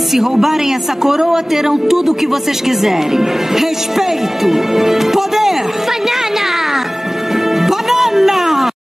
Se roubarem essa coroa, terão tudo o que vocês quiserem. Respeito!